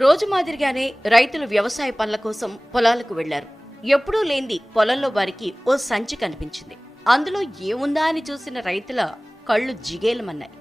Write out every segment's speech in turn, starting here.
రోజు మాదిరిగానే రైతులు వ్యవసాయ పనుల కోసం పొలాలకు వెళ్ళారు. ఎప్పుడూ లేంది పొలంలో వారికి ఓ సంచి కనిపించింది. అందులో ఏముందా అని చూసిన రైతుల కళ్ళు జిగేలమన్నాయి.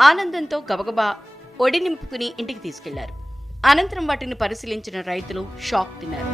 ఆనందంతో గబగబా ఒడి నింపుకుని ఇంటికి తీసుకెళ్ళారు. అనంతరం వాటిని పరిశీలించిన రైతులు షాక్ తిన్నారు.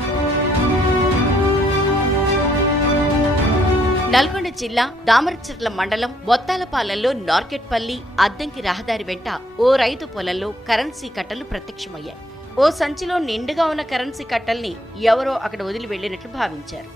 నల్గొండ జిల్లా దామరచర్ల మండలం బొత్తాలపాలెంలో నార్కెట్పల్లి అద్దంకి రహదారి వెంట ఓ రైతు పొలంలో కరెన్సీ కట్టలు ప్రత్యక్షమయ్యాయి. ఓ సంచిలో నిండుగా ఉన్న కరెన్సీ కట్టల్ని ఎవరో అక్కడ వదిలి వెళ్ళినట్లు భావించారు.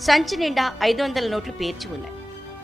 సంచి నిండా ఐదు వందల నోట్లు పేర్చి ఉన్నాయి.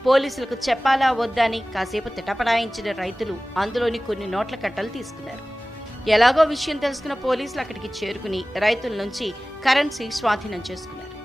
పోలీసులకు చెప్పాలా వద్దా అని కాసేపు తిటపడాయించిన రైతులు అందులోని కొన్ని నోట్ల కట్టలు తీసుకున్నారు. ఎలాగో విషయం తెలుసుకున్న పోలీసులు అక్కడికి చేరుకుని రైతుల నుంచి కరెన్సీ స్వాధీనం చేసుకున్నారు.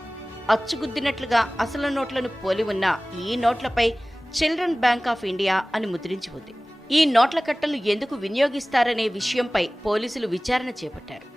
అచ్చుగుద్దినట్లుగా అసలు నోట్లను పోలి ఉన్న ఈ నోట్లపై చిల్డ్రన్ బ్యాంక్ ఆఫ్ ఇండియా అని ముద్రించి ఉంది. ఈ నోట్ల కట్టలు ఎందుకు వినియోగిస్తారనే విషయంపై పోలీసులు విచారణ చేపట్టారు.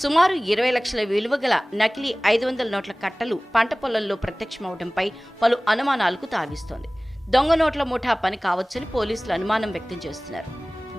సుమారు ఇరవై లక్షల విలువ గల నకిలీ ఐదు వందల నోట్ల కట్టలు పంట పొలంలో ప్రత్యక్షమవడంపై పలు అనుమానాలకు తావిస్తోంది. దొంగ నోట్ల ముఠా పని కావచ్చని పోలీసులు అనుమానం వ్యక్తం చేస్తున్నారు.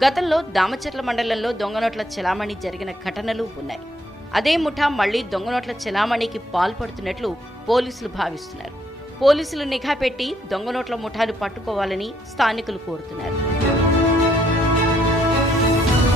గతంలో దామచర్ల మండలంలో దొంగ నోట్ల చెలామణి జరిగిన ఘటనలు ఉన్నాయి. అదే ముఠా మళ్ళీ దొంగ నోట్ల చెలామణికి పాల్పడుతున్నట్లు పోలీసులు భావిస్తున్నారు. పోలీసులు నిఘా పెట్టి దొంగ నోట్ల ముఠాను పట్టుకోవాలని స్థానికులు కోరుతున్నారు.